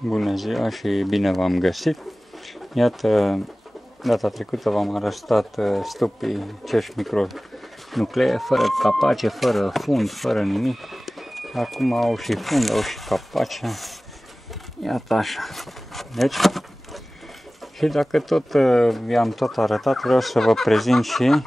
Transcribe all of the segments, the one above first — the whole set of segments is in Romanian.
Bună ziua și bine v-am găsit! Iată, data trecută v-am arătat uh, stupii cești micronuclee, fără capace, fără fund, fără nimic. Acum au și fund, au și capace. Iată așa. Deci, și dacă tot uh, vi-am tot arătat, vreau să vă prezint și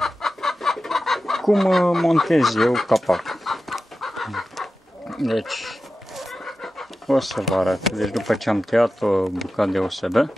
cum uh, montez eu capac. Deci, o să vă arăt. Deci după ce am tăiat o bucată de OSB,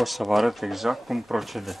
o să vă arăt exact cum procedez.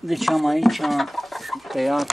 Deci am aici tăiat,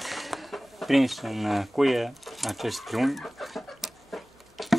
prins în cuie acest triunghi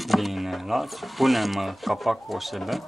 din laț. Punem capacul OSB.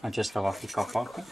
Acesta va fi capacul.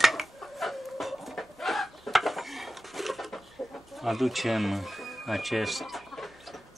Aducem acest,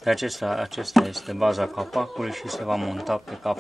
pe acesta, acesta este baza capacului și se va monta pe cap.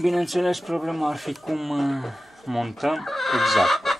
Bineînțeles, problema ar fi cum uh, montăm exact.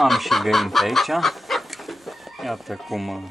Am și găini pe aici. Iată cum uh,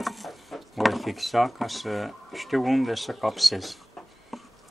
voi fixa ca să știu unde să capsez.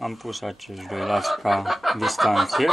Am pus acești doi lați ca distanție.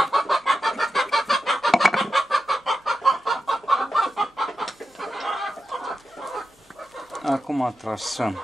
Acum trasăm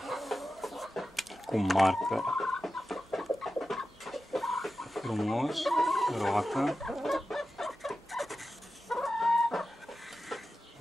cu marker frumos, roată,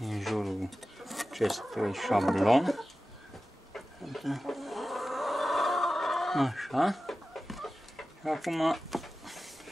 în jurul acestui șablon. Așa. Și acum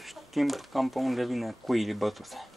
știm cam pe unde vine cuile bătute.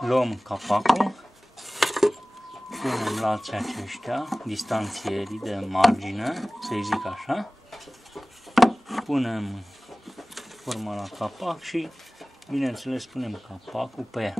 Luăm capacul punem lații aceștia, distanțierii de margine, să zic așa. Punem forma la capac și, bineînțeles, punem capacul pe ea.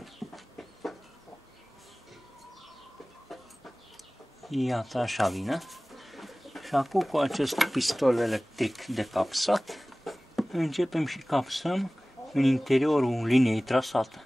Iată, așa vine. Și acum cu acest pistol electric decapsat, începem și capsăm în interiorul liniei trasate.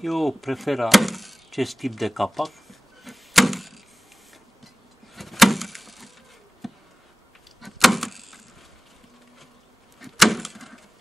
Eu prefer acest tip de capac.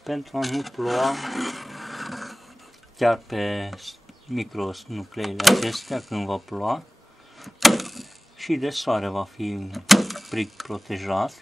Pentru a nu ploua chiar pe micronucleile acestea când va ploua și de soare va fi un pric protejat.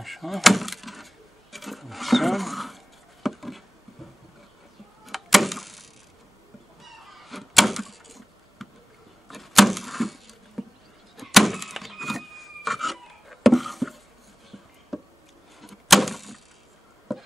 Așa. Așa.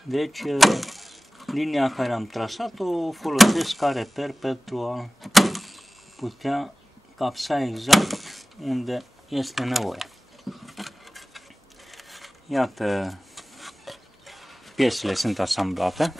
Deci, uh, linia care am trasat-o o folosesc ca reper pentru a putea capsa exact unde este nevoie. Iată, piesele sunt asamblate.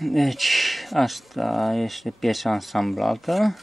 Deci, asta este piesa asamblată.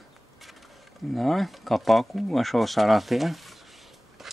Da, capacul, așa o să arate.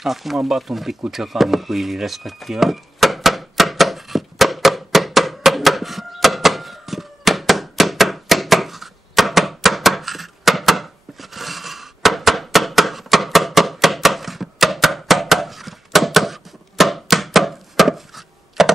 Acum bat un pic cu ciocanul cu ilii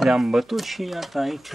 le-am bătut și iată aici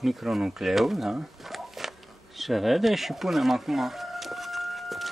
micronucleu, da? Se vede și punem acum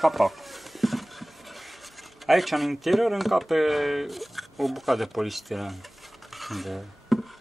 capac. Aici în interior încape o bucată de polistiren de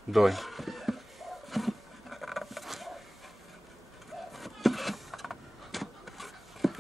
2.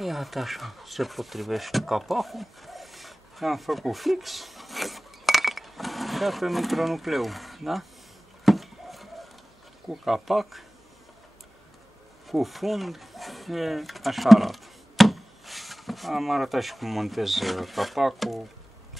Iată așa, se potrivește capacul. Am făcut fix. Iată micronucleu, da? Cu capac, cu fund, e așa arată. Am arătat și cum montez capacul,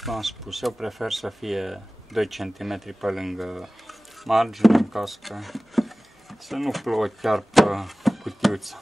am spus, eu prefer să fie 2 cm pe lângă margine, în caz că să nu plouă chiar pe cutiuța.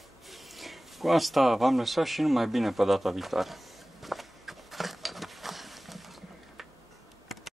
Cu asta v-am lăsat și numai bine pe data viitoare.